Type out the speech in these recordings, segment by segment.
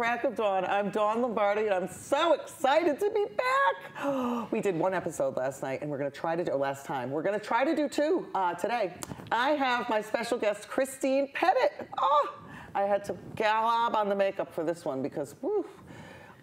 crack of dawn. I'm Dawn Lombardi, and I'm so excited to be back. we did one episode last night, and we're going to try to do last time. We're going to try to do two uh, today. I have my special guest, Christine Petit. Oh, I had to gallop on the makeup for this one because, whew,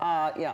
uh, yeah.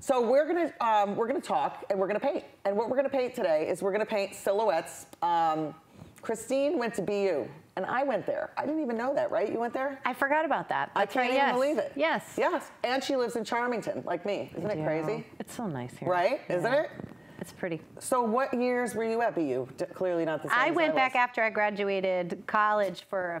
So we're gonna um, we're gonna talk and we're gonna paint. And what we're gonna paint today is we're gonna paint silhouettes. Um, Christine went to BU. And I went there. I didn't even know that, right? You went there? I forgot about that. I can't right, even yes. believe it. Yes. Yes. And she lives in Farmington, like me. Isn't it crazy? It's so nice here. Right? Isn't it? It's pretty. So what years were you at BU? D- clearly not the same. I went back was. after I graduated college for a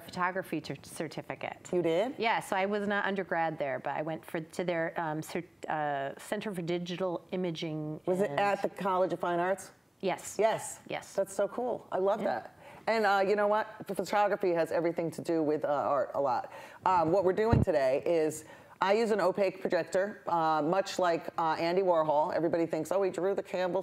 photography cer- certificate. You did? Yeah, so I was not undergrad there, but I went for to their um, uh, Center for Digital Imaging. Was it at the College of Fine Arts? Yes. Yes. Yes. That's so cool. I love Yeah. that. And uh, you know what? Photography has everything to do with uh, art a lot. Um, what we're doing today is I use an opaque projector, uh, much like uh, Andy Warhol. Everybody thinks, oh, he drew the Campbell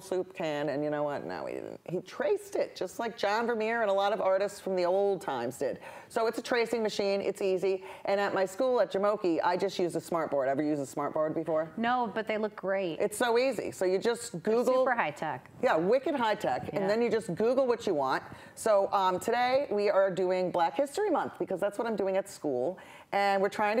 soup can, and you know what? No, he didn't. He traced it, just like John Vermeer and a lot of artists from the old times did. So it's a tracing machine. It's easy. And at my school at Jamoki, I just use a smartboard. Ever used a smartboard before? No, but they look great. It's so easy. So you just Google. Super high tech. Yeah, wicked high tech. Yeah. And then you just Google what you want. So um, today we are doing Black History Month because that's what I'm doing at school. And we're trying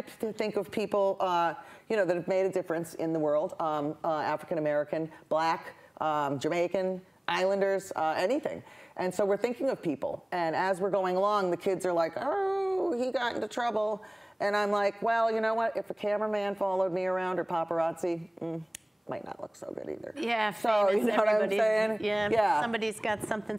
to, think of people, uh, you know, that have made a difference in the world. Um, uh, African American, Black, um, Jamaican, Islanders, uh, anything. And so we're thinking of people. And as we're going along, the kids are like, oh, he got into trouble. And I'm like, well, you know what? If a cameraman followed me around or paparazzi, mm, might not look so good either. Yeah, So, you know what I'm saying? Yeah, Yeah. somebody's got something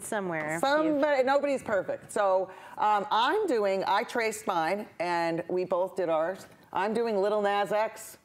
somewhere. Somebody, nobody's perfect. So um, I'm doing, I traced mine and we both did ours. I'm doing Little Nas X.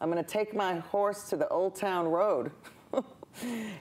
I'm gonna take my horse to the Old Town Road.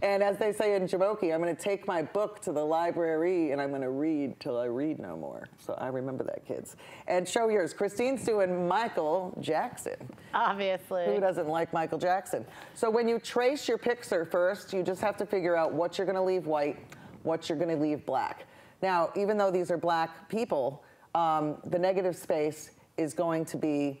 and as they say in Jamoki, I'm gonna take my book to the library and I'm gonna read till I read no more. So I remember that, kids. And show yours. Christine's and Michael Jackson. Obviously. Who doesn't like Michael Jackson? So when you trace your picture first, you just have to figure out what you're going to leave white, what you're going to leave black. Now, even though these are black people, um, the negative space is going to be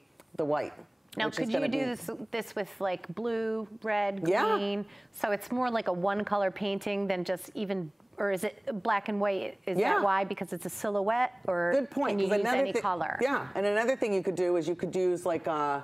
the white. Now, could you do be- this, this with like blue, red, green? Yeah. So it's more like a one color painting than just even, or is it black and white? Is Yeah. that why? Because it's a silhouette or Good point. can you use another any thi- color? Yeah, and another thing you could do is you could use like, uh,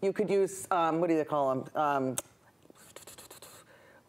you could use, um, what do they call them? Um,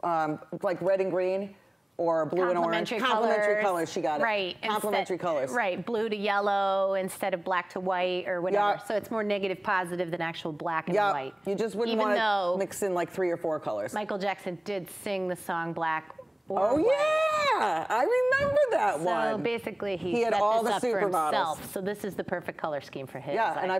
um, like red and green or blue and orange. Complementary Complementary colors. colors, she got it. Right. Complementary colors. Right. Blue to yellow instead of black to white or whatever. Yeah. So it's more negative positive than actual black and Yeah, white. you just wouldn't want to mix in like three or four colors. Michael Jackson did sing the song Black oh yeah, I remember that So one. So basically, he, He had all this the for supermodels. himself. So this is the perfect color scheme for his. yeah, and I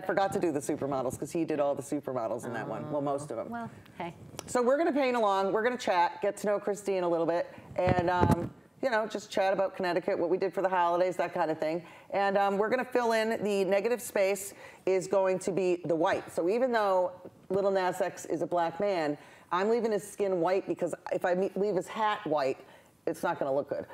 forgot to do the supermodels because he did all the supermodels in that one. Well, most of them. Well, hey. So we're going to paint along. We're going to chat, get to know Christine a little bit, and um, you know, just chat about Connecticut, what we did for the holidays, that kind of thing. And um, we're going to fill in the negative space is going to be the white. So even though Little Nas X is a black man, I'm leaving his skin white because if I leave his hat white. It's not going to look good.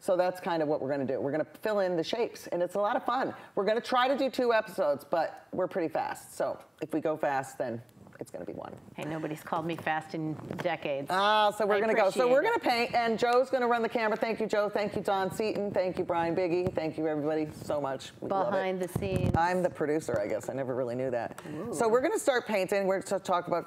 So that's kind of what we're going to do. We're going to fill in the shapes, and it's a lot of fun. We're going to try to do two episodes, but we're pretty fast. So if we go fast, then it's going to be one. Hey, nobody's called me fast in decades. Ah, so we're I gonna go. So we're gonna paint, and Joe's gonna run the camera. Thank you, Joe. Thank you, Don Seaton. Thank you, Brian Biggie. Thank you, everybody, so much. We love it. Behind the scenes. I'm the producer, I guess. I never really knew that. So we're gonna start painting. We're gonna talk about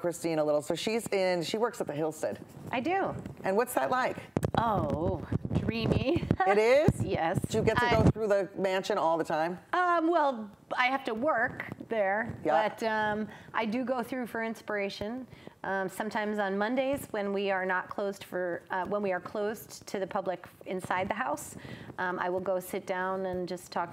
Christine a little. So she's in. She works at the Hillstead. I do. And what's that like? Oh, dreamy. It is. yes. Do you get to I- go through the mansion all the time? Um, well, I have to work there, Yeah. but um, I do go through for inspiration. Um, sometimes on Mondays when we are not closed for uh, when we are closed to the public inside the house, um, I will go sit down and just talk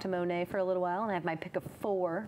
to Monet for a little while, and I have my pick of four.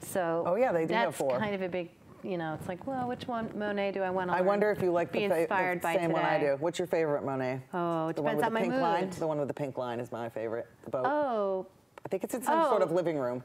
So Oh, yeah, they do have that's four. kind of a big, you know, it's like, well, which one Monet do I want to? I wonder if you like the, inspired the by same one I do. What's your favorite Monet? Oh, it the one with on the my pink line. The one with the pink line is my favorite. The boat. Oh, I think it's in some sort Oh. of living room.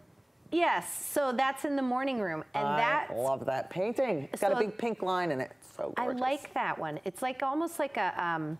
Yes. So that's in the morning room, and I love that painting. It's got a big pink line in it. It's so I like that one. It's like almost like a um,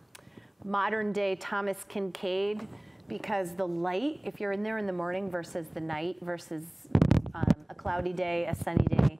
modern day Thomas Kinkade because the light, if you're in there in the morning versus the night versus um, a cloudy day, a sunny day,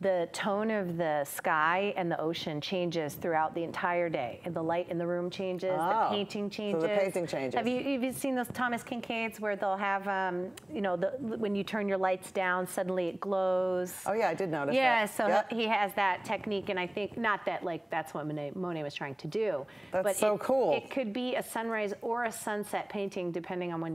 the tone of the sky and the ocean changes throughout the entire day. And the light in the room changes, Oh, the painting so changes. the painting changes. Have you, have you seen those Thomas Kinkades where they'll have, um, you know, the, when you turn your lights down, suddenly it glows? Oh yeah, I did notice Yeah, that. so Yep. he has that technique, and I think not that like that's what Monet, Monet was trying to do. That's but so it, cool. It could be a sunrise or a sunset painting, depending on when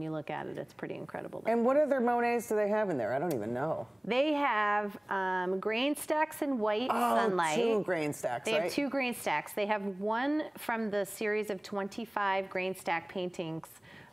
you look at it. It's pretty incredible. And what other Monets do they have in there? I don't even know. They have um, grain stacks in white Oh, sunlight. two grain stacks, They right? have two grain stacks. They have one from the series of 25 grain stack paintings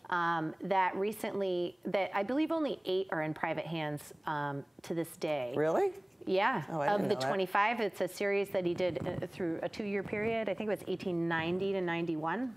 um, that recently, that I believe only eight are in private hands um, to this day. Really? Yeah, Oh, I of the know that. 25, it's a series that he did uh, through a two-year period. I think it was 1890 to 91,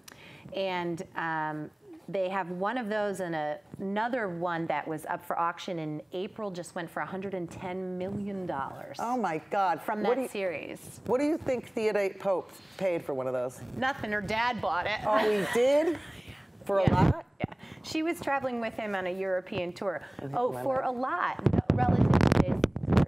and um, they have one of those and a, another one that was up for auction in April. Just went for 110 million dollars Oh my God. from what that do you, series. What do you think Theodate Pope paid for one of those? Nothing. Her dad bought it. Oh, he did? For a lot? Yeah. She was traveling with him on a European tour. Oh, for mic. a lot, no, relative to today's,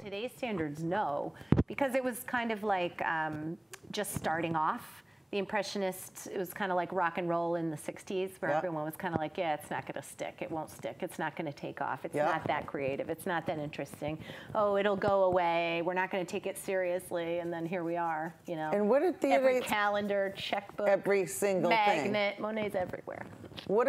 today's standards, no, because it was kind of like um, just starting off. The Impressionists, it was kind of like rock and roll in the 60s, where Yeah. everyone was kind of like, yeah, it's not going to stick. It won't stick. It's not going to take off. It's Yeah. not that creative. It's not that interesting. Oh, it'll go away. We're not going to take it seriously. And then here we are, you know. And what did Every calendar, checkbook, Every single thing. magnet, Monet's everywhere. What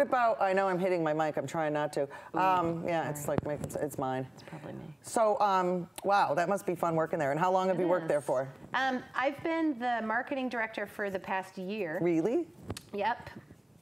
about, I know I'm hitting my mic, I'm trying not to. Um, yeah, it's like, making, it's mine. It's probably me. So, um, wow, that must be fun working there. And how long have you worked there for? Um, I've been the marketing director for the past year. Really? Yep.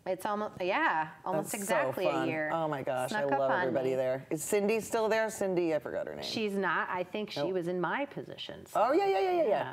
It's almost, yeah, almost That's exactly so fun. a year. Oh my gosh, Snuck I up love on everybody me. there. Is Cindy still there? Cindy, I forgot her name. She's not. I think she Nope. was in my position. so- oh, yeah, yeah, yeah, yeah, yeah. yeah.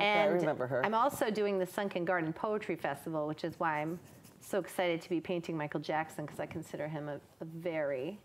Okay, I And remember her. I'm also doing the Sunken Garden Poetry Festival, which is why I'm so excited to be painting Michael Jackson because I consider him a, a very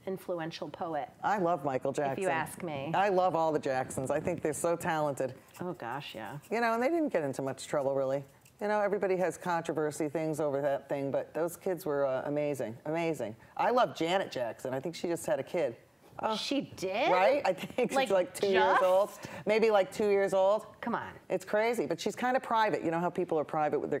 influential poet. I love Michael Jackson. If you ask me. I love all the Jacksons. I think they're so talented. Oh gosh, yeah. You know, and they didn't get into much trouble, really. You know, everybody has controversy things over that thing, but those kids were uh, amazing, amazing. I love Janet Jackson. I think she just had a kid. Oh. she did? Right? I think she's Like, like two years old. Maybe like two years old. Come on. It's crazy, but she's kind of private. You know how people are private with their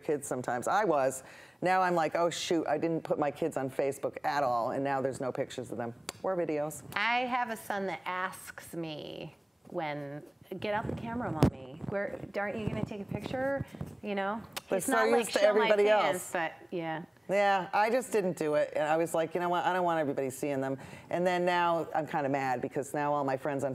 kids sometimes? I was. Now I'm like, oh shoot, I didn't put my kids on Facebook at all, and now there's no pictures of them or videos. I have a son that asks me when, get out the camera, mommy. Where aren't you going to take a picture? You know, They're he's so not like to everybody fans, else. but yeah. Yeah, I just didn't do it. And I was like, you know what? I don't want everybody seeing them. And then now I'm kind of mad because now all my friends on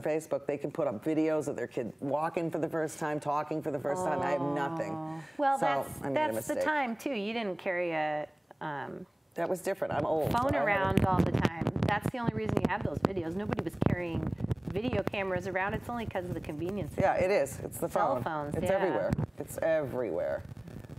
Facebook, they can put up videos of their kid walking for the first time, talking for the first time. I have nothing. Well, so that's I made a that's the time too. You didn't carry a um, That was different. I'm old. phone around all the time. That's the only reason you have those videos. Nobody was carrying video cameras around. It's only because of the convenience. Yeah, it is. It's the Cell phone. phones, It's yeah. everywhere. It's everywhere.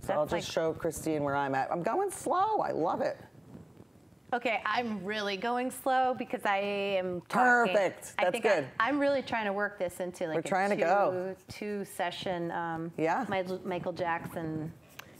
So I'll just like- show Christine where I'm at. I'm going slow. I love it. Okay, I'm really going slow because I am talking. Perfect. I That's think good. I, am really trying to work this into like We're a trying to two, go. two session um, Yeah. Mi- Michael Jackson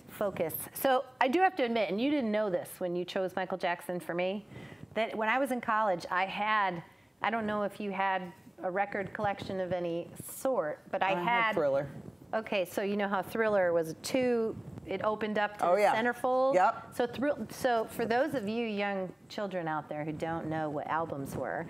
focus. So I do have to admit, and you didn't know this when you chose Michael Jackson for me, that when I was in college, I had, I don't know if you had a record collection of any sort, but I, I had had Thriller. Okay, so you know how Thriller was two. It opened up to Oh, the yeah. centerfold. Yep. So thrill. So for those of you young children out there who don't know what albums were,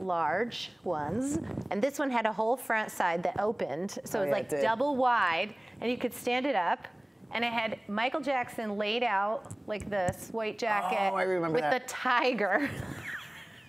large ones, and this one had a whole front side that opened, so Oh, it was yeah, like did. double wide, and you could stand it up. And it had Michael Jackson laid out like this white jacket Oh, I remember with that. the tiger.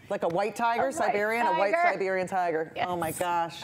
Like a white tiger, A white Siberian, a white. Siberian tiger. Oh my gosh.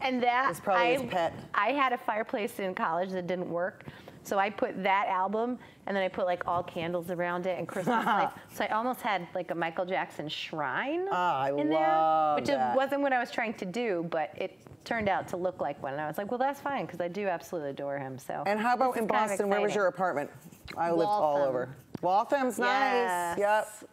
And that probably I, his pet. I had a fireplace in college that didn't work. So I put that album and then I put like all candles around it and Christmas lights. So I almost had like a Michael Jackson shrine Ah, I in there, which that. wasn't what I was trying to do, but it turned out to look like one. And I was like, well, that's fine because I do absolutely adore him. So And how about in is kind of Boston? Where was your apartment? I lived all over. Waltham's nice. Yes. Yep,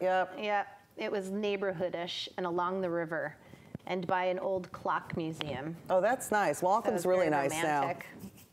yep. Yeah, it was neighborhoodish and along the river and by an old clock museum. Oh, that's nice. Waltham's was really nice now.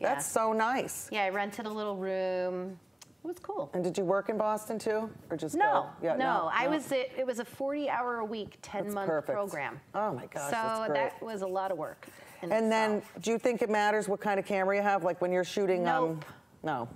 Yeah. That's so nice. Yeah, I rented a little room It was cool. And did you work in Boston too, or just No, go? Yeah, no, I was. It, it was a 40-hour a week, 10-month perfect. program. Oh my gosh, so that was a lot of work. And then, do you think it matters what kind of camera you have? Like when you're shooting? Um, no.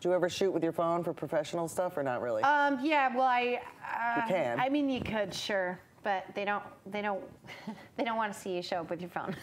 Do you ever shoot with your phone for professional stuff, or not really? Um, yeah, well, I. Uh, You can. I mean, you could, sure, but they don't. They don't. they don't want to see you show up with your phone.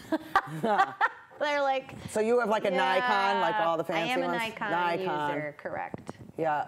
They're like. so you have like a Nikon, like all the fancy ones. I am ones. a Nikon, Nikon. user, correct. Yeah.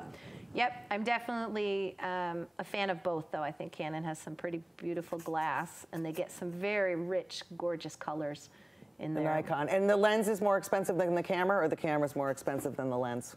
Yep, I'm definitely um, a fan of both, though. I think Canon has some pretty beautiful glass, and they get some very rich, gorgeous colors in The there. Nikon. And the lens is more expensive than the camera, or the camera's more expensive than the lens?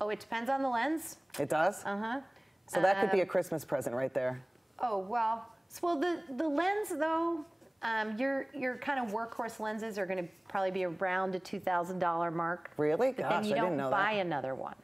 Oh, it depends on the lens. It does? Uh huh. So that could be a Um, Christmas present right there. Oh well, so, well the the lens though, um, your your kind of workhorse lenses are going to probably be around a two thousand dollar mark. Really? But Gosh, then you I don't didn't know buy that. another one.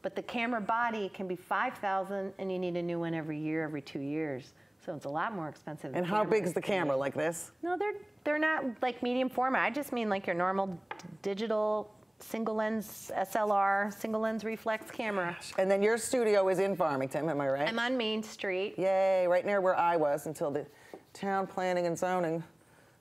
But the camera body can be five thousand, and you need a new one every year, every two years. So it's a lot more expensive. And how big is the camera? Like this? No, they're they're not like medium format. I just mean like your normal d- digital single lens SLR single lens reflex camera. And then your studio is in Farmington, am I right? I'm on Main Street. Yay, right near where I was until the town planning and zoning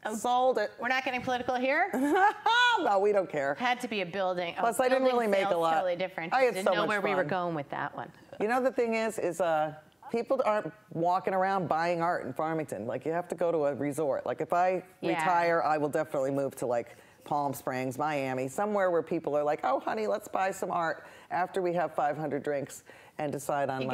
Oh. sold it. We're not getting political here. no, we don't care. Had to be a building. Oh, Plus, I didn't building really make a sales lot. Totally different. I had Didn't so know much where we were fun. going with that one. You know the thing is, is uh, people aren't walking around buying art in Farmington. Like you have to go to a resort. Like if I Yeah. retire, I will definitely move to like Palm Springs, Miami, somewhere where people are like, oh honey, let's buy some art after we have 500 drinks and decide on You my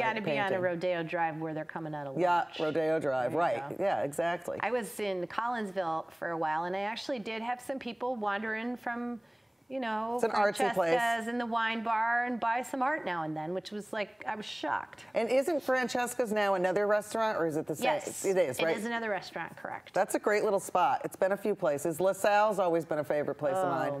got to be on a. Rodeo Drive where they're coming out of Yeah, lunch. Rodeo Drive, There right? Yeah, exactly. I was in Collinsville for a while, and I actually did have some people wandering from, you know, It's an artsy place. Francesca's in the wine bar and buy some art now and then, which was like I was shocked. and isn't Francesca's now another restaurant, or is it the same? Yes, it is, right? It is another restaurant, correct? That's a great little spot. It's been a few places. LaSalle's always been a favorite place of mine. oh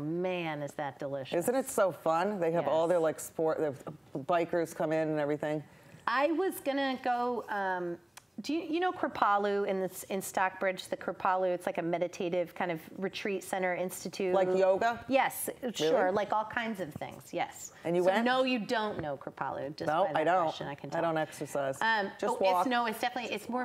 man, is that delicious! Isn't it so fun? They have all their like sport, the bikers come in and everything. I was gonna go. Um, do you, you know Kripalu in this in Stockbridge? The Kripalu, it's like a meditative kind of retreat center institute. Like yoga? Yes, sure. Like all kinds of things. Yes. And you so went? No, you don't know Kripalu. Just No, by I don't. question, I can tell. I don't exercise. Um, Just oh, walk. It's, no, it's definitely it's more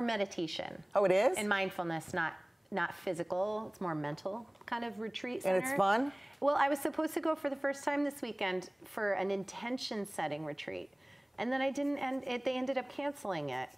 meditation. Oh, it is? And mindfulness, not not physical. It's more mental kind of retreat And it's fun? Well, I was supposed to go for the first time this weekend for an intention setting retreat, and then I didn't, and it, they ended up canceling it.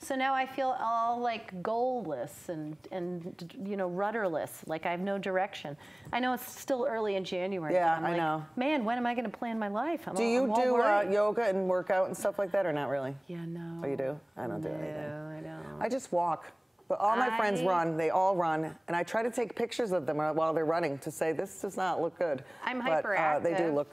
So now I feel all like goalless and and you know rudderless, like I have no direction. I know it's still early in January. Yeah, I like, know. Man, when am I going to plan my life? I'm do all- you do uh, yoga and work out and stuff like that, or not really? Yeah, no. Oh, you do? I don't do no, anything. I don't. I just walk. But all my friends run. They all run, and I try to take pictures of them while they're running to say this does not look good. I'm but, Uh, they do look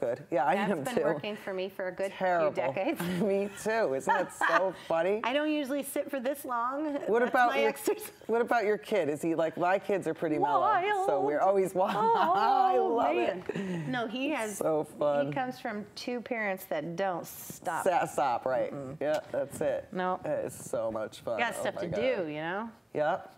good. Yeah, I That's am been working for me for a good Terrible. few decades. Me too. Isn't that so funny? I don't usually sit for this long. What That's about your exercise. What about your kid? Is he like my kids are pretty mellow, so we're always wild. I Oh, love man. it. No, he has. So fun. He comes from two parents that don't stop. Stop, right? Yeah, that's it. No. It is so much fun. You got Oh stuff to God. do, you know. Yep.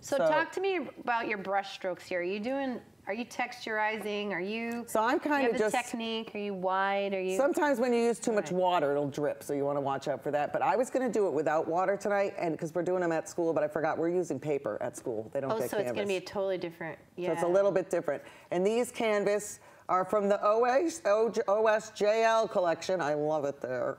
So, So- talk to me about your brush strokes here. Are you doing? Are you texturizing? Are you? So I'm kind of just. technique. Are you wide? Are you? Sometimes when you use too much water, it'll drip, so you want to watch out for that. But I was going to do it without water tonight, and because we're doing them at school, but I forgot we're using paper at school. They don't oh, get so canvas. it's going to be a totally different. Yeah. So it's a little bit different. And these canvas are from the OS, OSJL collection. I love it there.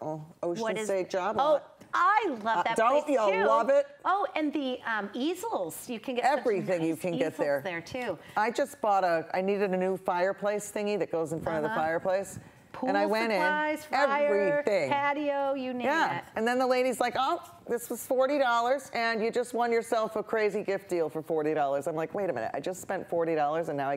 Oh, Ocean State Job Oh. I love that Uh, that don't place you too. love it? Oh, and the um, easels. You can get Everything you can get there. There too. I just bought a, I needed a new fireplace thingy that goes in front of the Uh-huh. fireplace. Pool and I went supplies, in, fryer, everything. patio, you name Yeah, it. and then the lady's like, "Oh, this was forty dollars, and you just won yourself a crazy gift deal for forty dollars." I'm like, "Wait a minute, I just spent forty dollars, and now I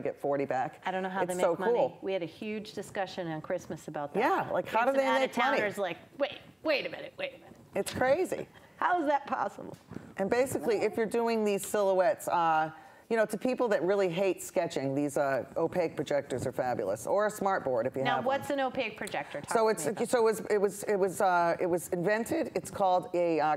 get forty back." I don't know how it's they make so money. cool. We had a huge discussion on Christmas about that. Yeah, like, how do they make money? out-of-towners like, wait, wait a minute, wait a minute. It's crazy. How is that possible? And basically, if you're doing these silhouettes, uh, you know, to people that really hate sketching, these uh, opaque projectors are fabulous, or a smart board if you Now, have one. what's an opaque projector? Talk So it's so it was it was it was uh, it was invented. It's called a uh,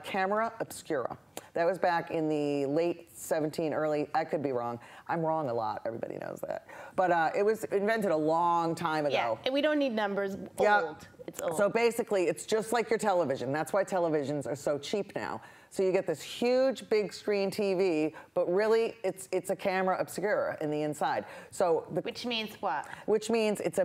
camera obscura. That was back in the late 17, early. I could be wrong. I'm wrong a lot. Everybody knows that. But uh, it was invented a long time Yeah, ago. and we don't need numbers. Yeah. Old. It's old. So basically, it's just like your television. That's why televisions are so cheap now. So you get this huge big screen TV, but really it's it's a camera obscura in the inside. So the Which means what? which means it's a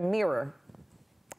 mirror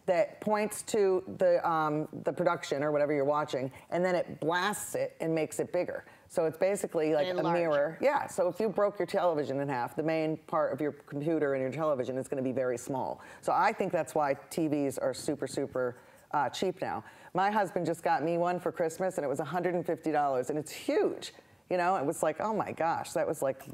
that points to the, um, the production or whatever you're watching, and then it blasts it and makes it bigger. So it's basically like a mirror. Yeah, so if you broke your television in half, the main part of your computer and your television is going to be very small. So I think that's why TVs are super, super uh, cheap now. My husband just got me one for Christmas, and it was $150, and it's huge. You know, it was like, oh my gosh, that was like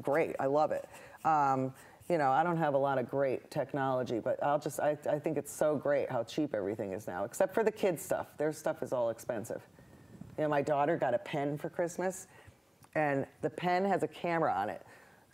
great. I love it. Um, you know, I don't have a lot of great technology, but I'll just, I, I think it's so great how cheap everything is now, except for the kids' stuff. Their stuff is all expensive. You know, my daughter got a pen for Christmas, and the pen has a camera on it.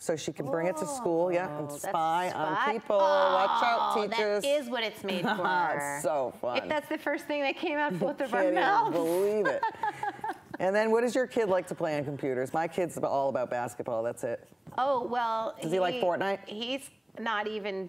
So she can bring it to school, yeah, and Oh, spy on people. Watch out, Oh, teachers. That is what it's made for. It's so fun. If that's the first thing that came out both of our Can't mouths. believe it. and then, what does your kid like to play on computers? My kid's all about basketball. That's it. Oh well. Does he like Fortnite? He's not even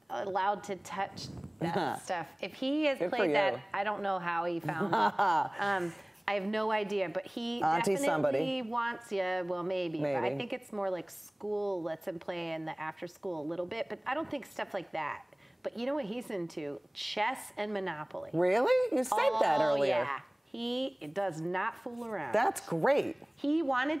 allowed to touch that stuff. If he has Good played that. I don't know how he found it. Um, I have no idea, but he Auntie definitely somebody. wants. Yeah, well, maybe. But I think it's more like school lets him play in the after school a little bit, but I don't think stuff like that. But you know what he's into? Chess and Monopoly. Really? You said that Oh, earlier. Yeah. He does not fool around. That's great. He wanted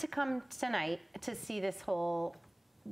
to come tonight to see this whole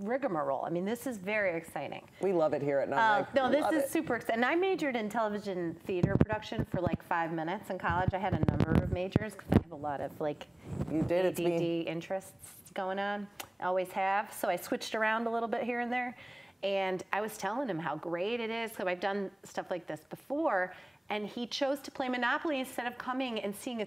rigmarole. I mean, this is very exciting. We love it here at Uh, Nutmeg. no, this is it. super exciting. And I majored in television theater production for like five minutes in college. I had a number of majors because I have a lot of like You did. ADD interests going on. I always have. So I switched around a little bit here and there. And I was telling him how great it is because I've done stuff like this before. And he chose to play Monopoly instead of coming and seeing a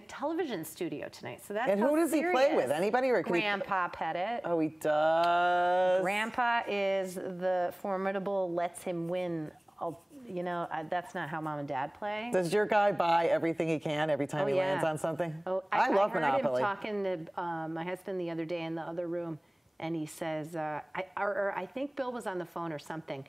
television studio tonight. So that's And who does he play with? Anybody or Grandpa Petit. Oh, he does. Grandpa is the formidable, lets him win. Oh, you know, uh, that's not how mom and dad play. Does your guy buy everything he can every time Oh, he yeah. lands on something? Oh, I, love heard Monopoly. him talking to uh, my husband the other day in the other room, and he says, uh, I, or, or I think Bill was on the phone or something,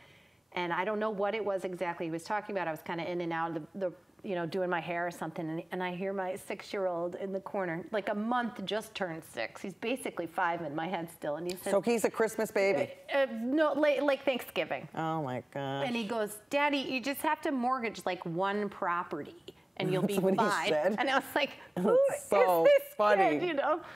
and I don't know what it was exactly he was talking about. I was kind of in and out of the, the, you know, doing my hair or something, and, and I hear my six-year-old in the corner, like a month just turned six. He's basically five in my head still, and he says, so he's a Christmas baby. uh, no, like, like Thanksgiving. Oh my god! And he goes, Daddy, you just have to mortgage like one property and you'll be That's what he fine. And I was like, who is so this funny. kid, you know?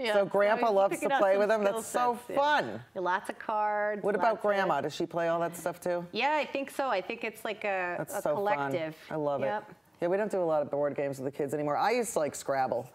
Yeah, So Grandpa he's loves to play with skill That's so sets, yeah. fun. Lots of cards. what about of- Grandma? Does she play all that stuff too? yeah, I think so. I think it's like a, That's a so collective. fun. I love Yep. it. Yeah, we don't do a lot of board games with the kids anymore. I used to like Scrabble,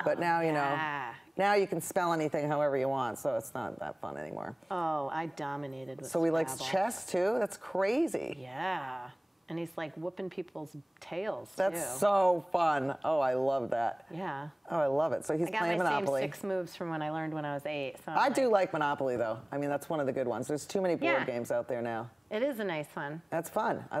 but oh, now you Oh, yeah. know, now you can spell anything however you want, so it's not that fun anymore. Oh, I dominated with So he likes Scrabble. chess too. That's crazy. Yeah. And he's like whooping people's tails That's too. so fun. Oh, I love that. yeah. Oh, I love it. So he's I got playing my Monopoly. same six moves from when I learned when I was eight. So I'm I like, do like Monopoly though. I mean, that's one of the good ones. There's too many board Yeah. games out there now. It is a nice one. That's fun. I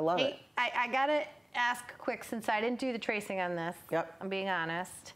love it. I, I gotta ask quick since I didn't do the tracing on this. Yep. I'm being honest.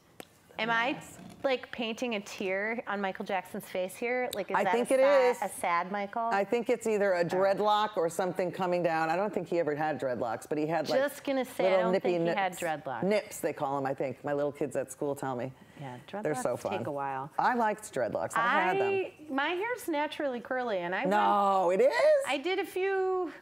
Am I like painting a tear on Michael Jackson's face here? Like, is I that think a, it sad, is. a sad Michael? I think it's either a oh. dreadlock or something coming down. I don't think he ever had dreadlocks, but he had like Just gonna say, I little don't nippy think he had nips. dreadlocks. Nips, they call them. I think my little kids at school tell me. yeah, They're so dreadlocks fun. take a while. I liked dreadlocks. I, had them. My hair's naturally curly, and I went- No, it is. I did a few.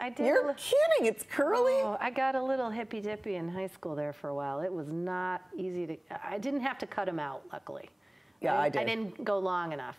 I did. You're kidding. It's curly. Oh, I got a little hippy dippy in high school there for a while. It was not easy to. I didn't have to cut them out, luckily. Yeah, I didn't- did. I didn't go long enough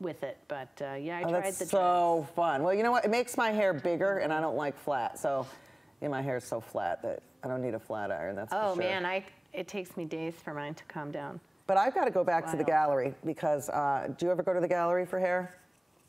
with it, but uh, yeah, I Oh, tried that's the so fun. Well, you know what? It makes my hair bigger, and I don't like flat. So, yeah, my hair's so flat that I don't need a flat iron. That's Oh for sure. Oh man, I it takes me days for mine to calm down. But I've got to go back to the gallery because uh, do you ever go to the gallery for hair?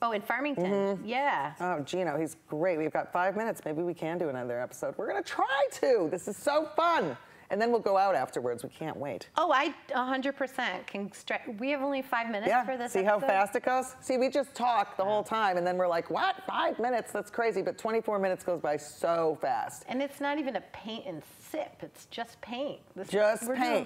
Oh, in Farmington, Mm-hmm. yeah. Oh, Gino, he's great. We've got five minutes. Maybe we can do another episode. We're gonna try to. This is so fun. And then we'll go out afterwards. We can't wait. Oh, I 100% can stretch. We have only five minutes Yeah. for this. See how fast it goes? See, we just talk the whole time, and then we're like, "What? Five minutes? That's crazy." But 24 minutes goes by so fast. And it's not even a paint and sip. It's just paint. This, Just we're paint. doing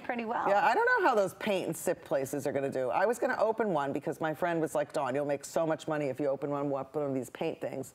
pretty well. Yeah, I don't know how those paint and sip places are going to do. I was going to open one because my friend was like, Dawn, you'll make so much money if you open one, one of these paint things.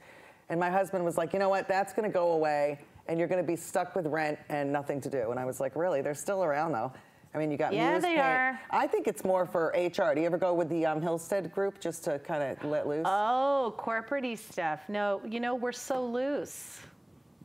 And my husband was like, you know what? That's going to go away. And you're going to be stuck with rent and nothing to do. And I was like, really? They're still around though. I mean, you got Yeah, Muse they Paint. are. I think it's more for HR. Do you ever go with the um, Hillstead group just to kind of let loose? Oh, corporate stuff. No, you know, we're so loose.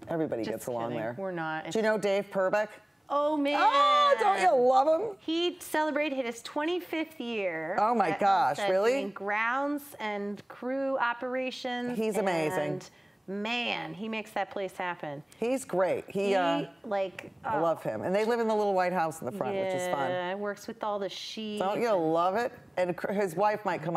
Everybody Just gets along kidding. there. We're not. Do you know Dave Purbeck? Oh, man. Oh, don't you love him? He celebrated his 25th year. Oh, my gosh, Homestead really? grounds and crew operations. He's amazing. Man, he makes that place happen. He's great. He, He, uh, like, I oh, love him. And they live in the little White House in the front, which is fun. Yeah, works with all the sheep. Don't you love it? And his wife might come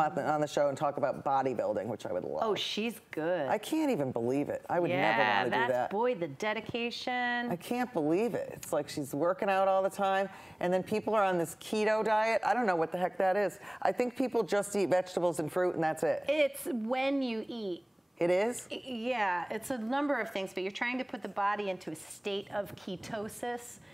out on the show and talk about bodybuilding, which I would love. Oh, she's good. I can't even believe it. I would yeah, never want to do that. boy the dedication. I can't believe it. It's like she's working out all the time, and then people are on this keto diet. I don't know what the heck that is. I think people just eat vegetables and fruit, and that's it. it's when you eat. It is? Yeah, it's a number of things, but you're trying to put the body into a state of ketosis,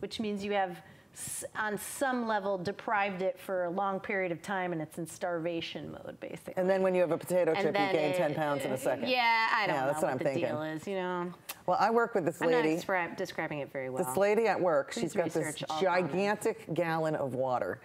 which means you have, on some level, deprived it for a long period of time, and it's in starvation mode, basically. And then when you have a potato chip, you gain it- 10 pounds in a uh, second. Yeah, I don't Yeah, know that's what, what I'm the thinking. deal is. You know, Well, I work with this lady. I'm not describing it very well. This lady at work, Please she's got this all comments. gigantic gallon of water.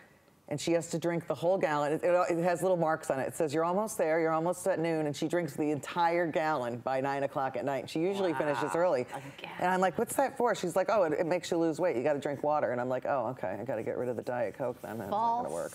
And she has to drink the whole gallon. It, it- it has little marks on it. It says, You're almost there, you're almost at noon. And she drinks the entire gallon by nine o'clock at night. She usually finishes Wow, early. a And I'm like, What's that for? She's like, Oh, it, it makes you lose weight. You got to drink water. And I'm like, Oh, okay. I got to get rid of the Diet Coke then. That's not going to work.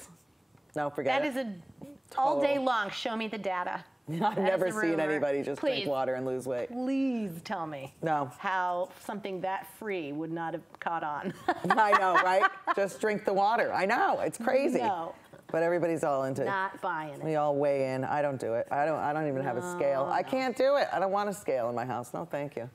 No, forget That That is a all day long. Show me the data. I've never seen anybody just Please. drink water and lose weight. Please tell me. No. How something that free would not have caught on. I know, right? Just drink the water. I know. It's crazy. No. But everybody's all into it. not buying it. We all weigh in. I don't do it. I don't. I don't even have a scale. Oh, I can't do it. I don't want a scale in my house. No, thank you.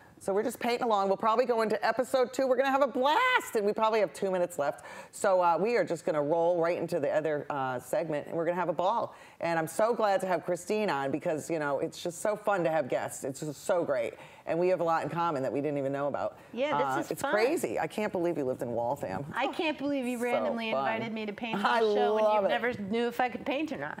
So we're just painting along. We'll probably go into episode two. We're gonna have a blast, and we probably have two minutes left. So uh, we are just gonna roll right into the other uh, segment, and we're gonna have a ball. And I'm so glad to have Christine on because you know it's just so fun to have guests. It's just so great, and we have a lot in common that we didn't even know about. Yeah, this Uh, is It's fun. crazy. I can't believe you lived in Waltham. I can't believe you So randomly fun. invited me to paint on the show when you it. never knew if I could paint or not.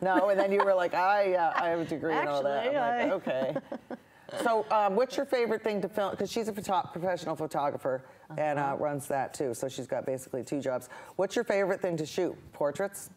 No, and then you were like, I, uh, I have a degree and all that. I'm Actually, like, okay. So, um, what's your favorite thing to film? Because she's a photo- professional photographer and Uh-huh. uh, runs that too. So she's got basically two jobs. What's your favorite thing to shoot? Portraits,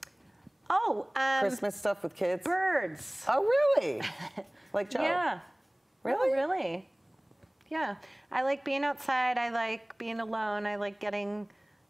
Oh, um, Christmas stuff with kids. birds. Oh, really? Like Joe? Yeah. Really? Oh, really? Yeah. I like being outside. I like being alone. I like getting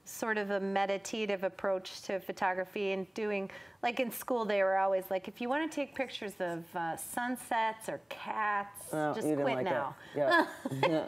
sort of a meditative approach to photography and doing, like in school, they were always like, if you want to take pictures of uh, sunsets or cats, No, just quit like now. that. Yeah. yeah.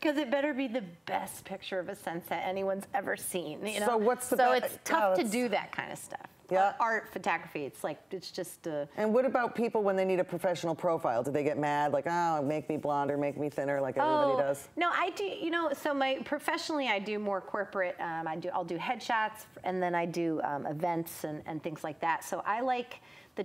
Because it better be the best picture of a sunset anyone's ever seen. You know? So what's the So it's tough to do that kind of stuff. Yeah. Art photography. It's like it's just. a... And what about people when they need a professional profile? Do they get mad, like, oh, make me blonder, make me thinner, like everybody does? Oh, No, I do. You know, so my professionally, I do more corporate. Um, I do. I'll do headshots, and then I do um, events and, and things like that. So I like the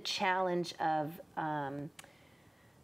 challenge of. Um,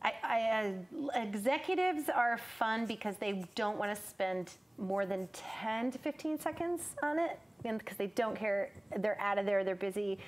I, I, uh, executives are fun because they don't want to spend more than 10 to 15 seconds on it because they don't care. They're out of there, they're busy.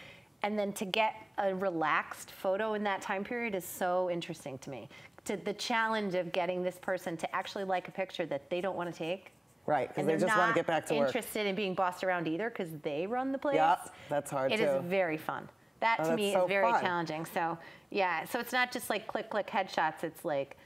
And then to get a relaxed photo in that time period is so interesting to me. To the challenge of getting this person to actually like a picture that they don't want to take. Right, because And they they're just want to get back to work. interested in being bossed around either because they run the place. Yep, that's hard It is too. very fun. That Oh, to me so is very fun. challenging. So yeah, so it's not just like click click headshots. It's like,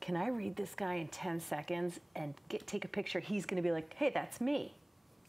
can I read this guy in 10 seconds and get take a picture? He's going to be like, hey, that's me.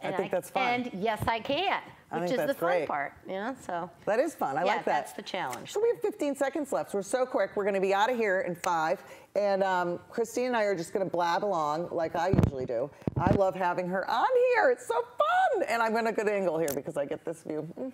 I think that's fun. And yes, I can, I which is the fun great. part. You know, so That is fun. I yeah, like that. that's the challenge. So we have 15 seconds left. We're so quick. We're going to be out of here in five. And um, Christine and I are just going to blab along like I usually do. I love having her on here. It's so fun. And I'm going to good angle here because I get this view. Mm.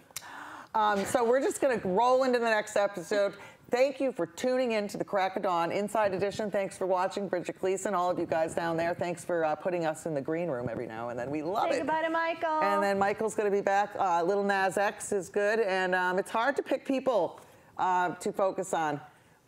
Um, so we're just going to roll into the next episode. Thank you for tuning in to the Crack of Dawn Inside Edition. Thanks for watching, Bridget Gleason, all of you guys down there. Thanks for uh, putting us in the green room every now and then. We love Say it. goodbye to Michael. And then Michael's going to be back. Uh, Little Nas X is good, and um, it's hard to pick people uh, to focus on.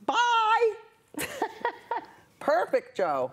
Bye. Perfect, Joe.